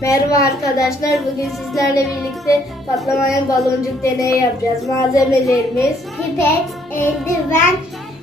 Merhaba arkadaşlar. Bugün sizlerle birlikte patlamayan baloncuk deneyi yapacağız. Malzemelerimiz Pipet, eldiven,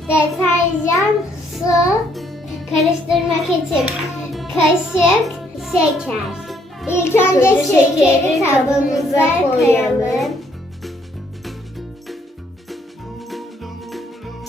deterjan, su, karıştırmak için kaşık, şeker. İlk önce Önce şekeri şekeri kabımıza koyalım.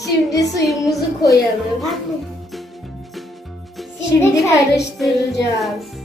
şimdi suyumuzu koyalım. Şimdi, karıştıracağız.